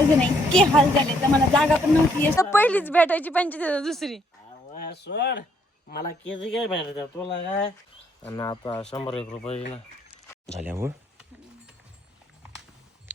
नाही हाल झाले तर मला जागा पण नव्हती पहिलीच भेटायची पंचायत दुसरी. सोड मला केजी काय भेटत तुला काय? आणि आता शंभर एक रुपये ना. झाल्यामुळं?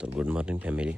तर गुड मॉर्निंग फॅमिली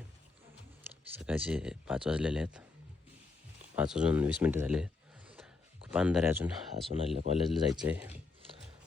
सकाळचे पाच वाजलेले आहेत. पाच वाजून वीस मिनटं झाले आहेत. खूप अंधार आहे अजून. अजून आलेलं कॉलेजला जायचं आहे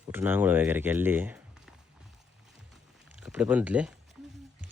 उठून आंघोळ वगैरे केलेली आहे. कपडे पण धुतले.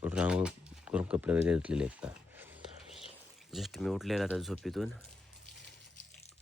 उठून आंघोळ करून कपडे वगैरे धुतलेले आहेत आता जस्ट मी उठलेला आता झोपेतून.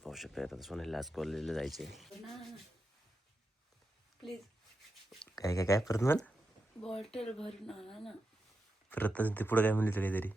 पाहू शकता आता सोनालीला आज कॉलेजला जायचे प्लीज काय काय काय? परत म्हण. बॉटल भरून आणा ना परत अजून ते पुढं काय म्हणली होती काहीतरी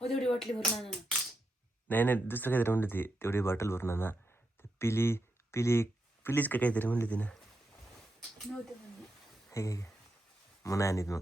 हो तेवढी बाटली भरून आणा ना नाही नाही दुसरं काहीतरी म्हणली होती तेवढी बॉटल भरून ना ते पिली पिली पिलीच का काहीतरी म्हणली होती ना नव्हते म्हणले. हे काय काय म्हणा आणीत मग.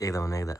एकदा म्हणा एकदा.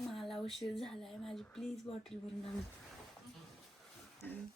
मला उशीर झालाय. माझी प्लीज बॉटल भरून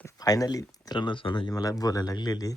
तर फायनली मित्रांनो सोनाली मला बोलायला लागलेली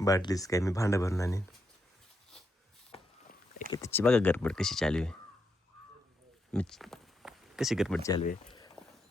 बाटलीच काय मी भांडं भरून आणीन. तिची बघा गडबड कशी चालू आहे. मी कशी गडबड चालू आहे?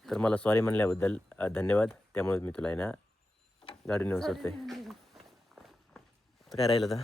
तर मला सॉरी म्हणल्याबद्दल धन्यवाद. त्यामुळे मी तुला आहे ना गाडी नेऊन सोडतोय. तर काय राहिलं आता?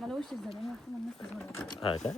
मला उशीर झाला ना. हा का?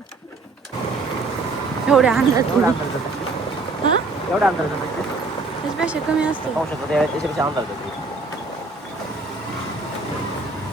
एवढ्या आणला थोडं हा? एवढा अंतर जातं त्याच्यापेक्षा कमी असतो. पाहू शकतो त्याच्यापेक्षा अंतर जाते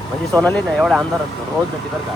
म्हणजे सोनाली ना एवढा अंधार असतो रोज जाते बरं का.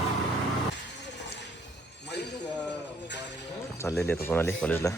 चाललेली आहे सोनाली कॉलेजला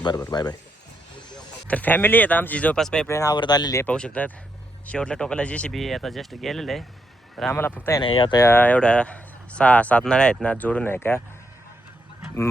बरं बरं बाय बाय तर फॅमिली आहेत आमची जवळपास पाईपलाईन आवरत आलेली आहे पाहू शकतात. शेवटल्या टोकाला जे सी बी आता जस्ट गेलेलं आहे. तर आम्हाला फक्त आहे ना आता एवढ्या सहा सात नळ्या आहेत ना जोडून आहे का?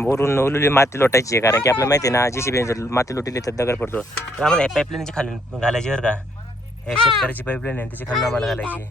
वरून ओलुली माती लोटायची आहे कारण की आपल्याला माहिती आहे ना जे सी बी जर माती लोटली तर दगड पडतो. तर आम्हाला ह्या पाईपलाईनची खाली घालायची बरं का. हे शेतकऱ्याची पाईपलाईन आहे त्याची खाली आम्हाला घालायची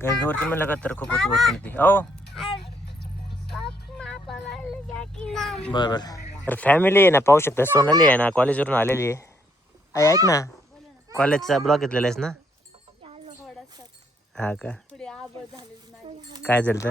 कारण की वरती म्हणलं का तर खूप वरती ती अहो हो? बरं बरं. तर फॅमिली आहे ना पाहू शकता सोनाली आहे ना कॉलेजवरून आलेली आहे. ऐक ना. कॉलेजचा ब्लॉग घेतलेला आहेस ना? हा का? आबळ झालेली माझी. काय झालं तर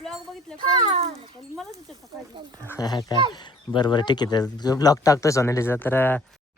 ब्लॉग बघितलं कळलं पण मलाच विचारता पाहिजे का बरं बरं ठीक आहे. तर ब्लॉग टाकतोय सोनालीचा तर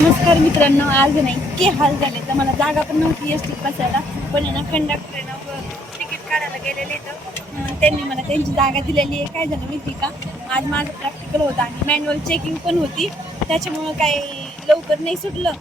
नमस्कार मित्रांनो आज नाही इतके हाल झाले. तर मला जागा पण नव्हती एस टीत बसायला. पण आहे ना कंडक्टर आहे ना तिकीट काढायला गेलेले तर त्यांनी मला त्यांची जागा दिलेली आहे. काय झालं माहिती का? आज माझं प्रॅक्टिकल होतं आणि मॅन्युअल चेकिंग पण होती. त्याच्यामुळं काही लवकर नाही सुटलं.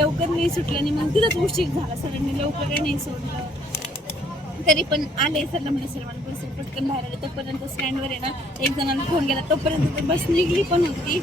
लवकर नाही सुटलं आणि मग तिथंच उशीर झाला सरांनी लवकर नाही सोडलं. तरी पण आले सरला म्हणजे सर मला बस पटकन बाहेर आले. तोपर्यंत स्टँडवर आहे ना एक जणांना फोन गेला तोपर्यंत तर बस निघली पण होती.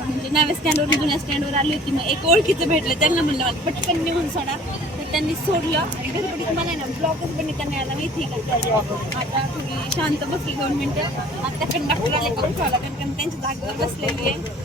म्हणजे नव्या स्टँडवर जुन्या स्टँडवर आली होती. मग एक ओळखीचं भेटलं. त्यांना म्हणलं मला पटकन निघून सोडा. तर त्यांनी सोडलं. आणि गडबडीत मला आहे ना ब्लॉकच बनवता नाही आला. माहिती का? आता थोडी शांत बसली गव्हर्नमेंट आता आता डॉक्टर आले करून ठेवला कारण कारण त्यांच्या जागेवर बसलेली आहे.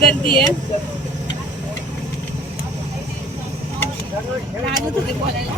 गर्दी आहे. लागत होते बोलायला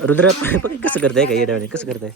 रुद्र बघ कसं करताय का येड्याने कसं करताय?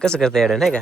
कसं करताय येड्या नाही का?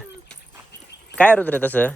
काय रुद्र तसं?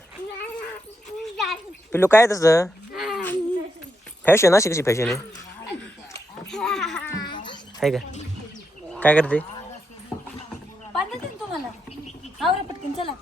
पिल्लू काय तसं? फॅशन अशी कशी फॅशन आहे? का? काय करते पाणी देते ना तुम्हाला आवरा पटकन चला.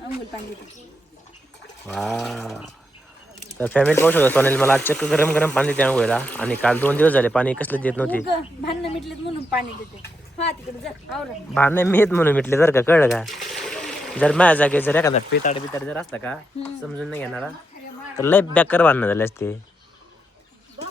अंघोळ पाणी देते. वा. तर फॅमिली पाहू शकतो सोनेल मला चक्क गरम गरम पाणी देते आंघोळीला आणि काल दोन दिवस झाले पाणी कसलं देत नव्हती. उगा भांडणं मिटलेत म्हणून पाणी देते. हा तिकडे जा आवरा. भांडणे मीच म्हणून मिटले जर का कळलं का? जर माझ्या जागेत जर एखादा पेताड बिताड जर असता का समजून नाही घेणारा तर लय बेकार भांडणं झाले असते.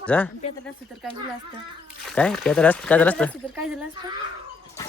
जा. पेत्र असतं तर काय झालं असतं? काय? पेताड असतं काय झालं असतं? असतं तर काय झालं असतं?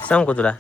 सांगू का तुला?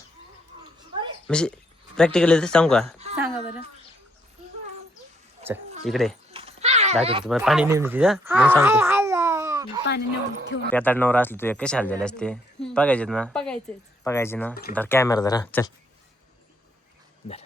म्हणजे प्रॅक्टिकली सांगू का? सांगा बरं. चल इकडे. दाखवतो तुम्हाला. पाणी नेऊन तिथं मग सांगतो. पाणी नेऊन ठेवून. नवरा असले तुझे कसे हाल झाले असते? बघायचे ना? बघायचं बघायचे ना? धर कॅमेरा धरा चल. धर.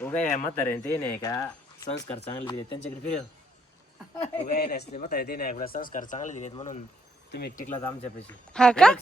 उगा म्हातारे ते नाही का? संस्कार चांगले दिले त्यांच्याकडे फिरव उगा नसते म्हातारे ते नाही संस्कार चांगले दिलेत म्हणून तुम्ही टिकलात आमच्यापाशी. हा का?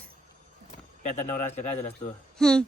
पेताड नवरा असले काय झालं असतो? हम्म.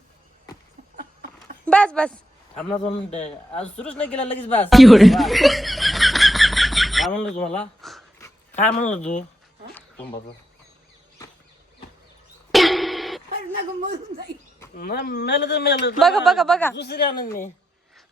बस बस. थांब ना दोन मिनिटं. आज सुरूच नाही केला लगेच बस. काय म्हणलं तुम्हाला? काय म्हणलं तू? तुंबाचं नाही, मेलं तर मेलं. बघा बघा बघा. दुसरी आणून मी.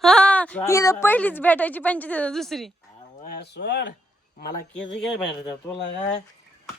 हा ही तर पहिलीच भेटायची पंचायत दुसरी. अरे सोड. मला केजी काय भेटायचं तुला काय?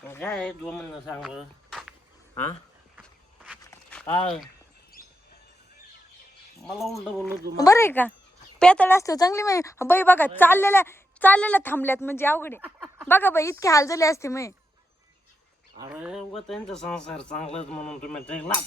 काय आहे? तू म्हणणं सांग बरं. हा? काय मला उलट बोललो तू बरं आहे का? पेतळ असतो चांगली माहिती बाई बघा चाललेल्या चाललेल्या थांबल्यात म्हणजे अवघड आहे. बघा बाई इतके हाल झाले असते मग अरे उगा त्यांचा संसार चांगलाच म्हणून तुम्ही टेकला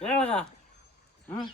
कळलं का हं?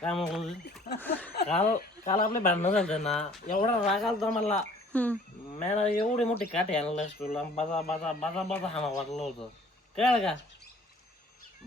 काय म्हणतो काल काल आपले भांडणं झालं ना एवढा राग आलता मला. मॅन एवढी मोठी काठी आणलं तुला बाजा बाजा बाजा बाजा हाना वाटलं होतं. कळलं का?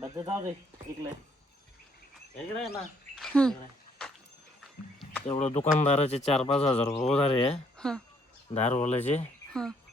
बद्दल जाऊ दे इकडे. इकडे आहे ना. इकडे. तेवढं दुकानदाराचे चार पाच हजार रुपये उधारी आहे दारूवाल्याचे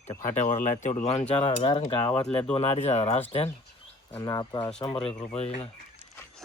त्या फाट्यावरला तेवढं दोन चार हजार गावातल्या दोन अडीच हजार असते. आणि आता शंभर एक रुपये ना.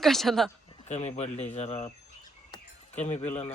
कशाला? कमी पडले जरा. कमी पेलं ना.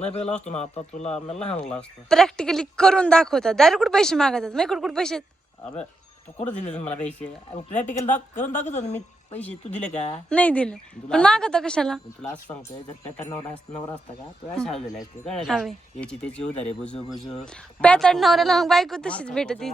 लय पेलं असतो ना आता तुला मी लहानला असतं. प्रॅक्टिकली करून दाखवतात. डायरेक्ट कुठे पैसे मागतात? मी कुठे कुठे पैसे? अबे तू कुठं दिले मला पैसे? प्रॅक्टिकल दाख करून दाखवतो मी. पैसे तू दिले का? नाही दिले. पण मागत कशाला? तुला असं सांगतोय जर पेतर नवरा नवरा असता का तुला शाळा दिले असते कळलं का? हवे. याची त्याची उधारे बुजू बुजू. पेतड नवऱ्याला मग बायको तशीच भेटते.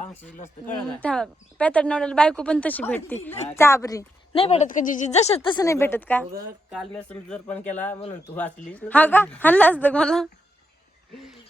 पेतड नवऱ्याला बायको पण तशी भेटते. चाबरी. नाही भेटत का जिजी? जसं तसं नाही भेटत का? उगा काल मी समजर पण केला म्हणून तू वाचलीस हा का? हल्ला असतं का मला?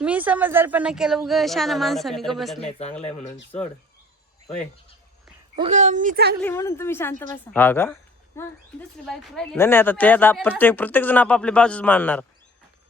मी समजदारपणा केलं उग शाना माणसाने ग बस नाही चांगलं आहे म्हणून सोड. होय. उग मी चांगली म्हणून तुम्ही शांत बसा. हा का? हा, दुसरी बायको राहिली. नाही नाही आता ते आता प्रत्येक प्रत्येक जण आपापली बाजूच मांडणार.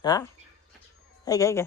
हा? काय काय काय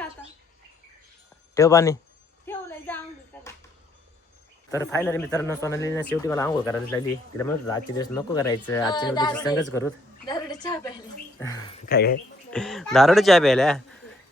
आता? ठेव पाणी. ठेवलंय. तर फायनली मित्रांनो सोनालीने शेवटी मला आंघोळ करायला लागली. तिला म्हणत होतं, आजचे दिवस नको करायचं आजच्या दिवशी संगच करू. दारुडे चहा प्यायले. काय काय? दारू चहा प्यायला?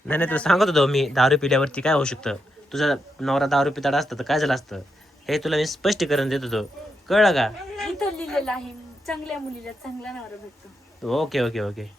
नाही नाही तुला सांगत होतो मी दारू पिल्यावरती काय होऊ शकतं? तुझा नवरा दारू पिताडा असतं तर काय झालं असतं? हे तुला मी स्पष्टीकरण देत होतो. कळलं का? इथं लिहिलेलं आहे. चांगल्या मुलीला चांगला नवरा भेटतो. Okay okay okay.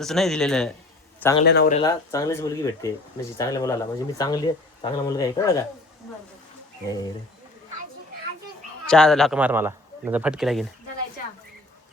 तसं नाही दिलेलं. चांगल्या नवऱ्याला चांगलीच मुलगी भेटते. म्हणजे चांगल्या मुलाला. म्हणजे मी चांगली चांगला मुलगा आहे. कळलं का? हे रे. चहा झाला का मार मला. नंतर फटके लागेल.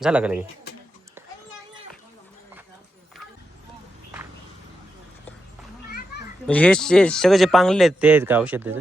झाला का लगे म्हणजे हे शे- सगळे जे पांगले आहेत ते आहेत का औषध त्याचं?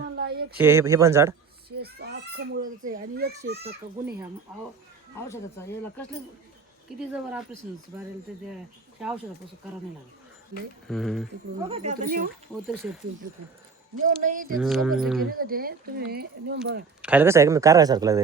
हे हे- हे पण झाड? अख्खं मुळाचं आहे आणि एकशे एक टक्का गुन्हे ह्या औषधाचा. याला कसले किती जवळ ऑपरेशन भरेल ते त्या औषधापासून करा नाही लागलं उतर शेत खायला कसं आहे? मी काय सारखं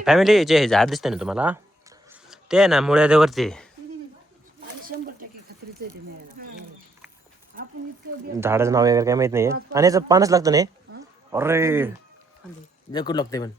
फॅमिली जे हे झाड दिसतंय ना तुम्हाला? ते आहे ना मुळ्यावरती आणि शंभर टक्के खात्रीचं आहे ते मिळायला आपण इतकं झाडाचं नाव वगैरे काय माहीत नाही आणि याचं पानच लागतं नाही. अरे. जकूड लागते पण.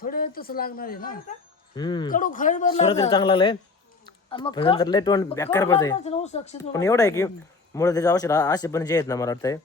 थोडे तसं लागणार आहे ना. हम्म. कडू चांगलं पण नंतर बेकार पण एवढं आहे की मुळे त्याचे औषध असे पण जे आहेत ना मला वाटतंय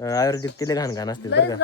अं, आयुर्वेदिक ते लय घाण घाण असतील बरं का.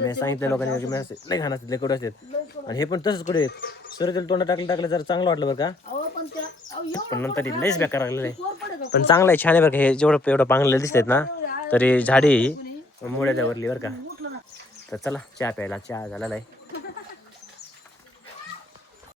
मी सांगितलं लोकांनी की मी असे लय घाण असतील लय कडू असतात. आणि हे पण तसंच कडू आहेत. सुरुवातीला तोंड टाकलं टाकलं जरा चांगलं वाटलं बरं का. पण नंतर हे लयच बेकार लागलेलं आहे. पण चांगलं आहे छान आहे बरं का. हे जेवढं एवढं पांगलेलं दिसतात ना तरी झाडी मुळ्याच्यावरली बरं का. तर चला चहा प्यायला चहा झालेला आहे.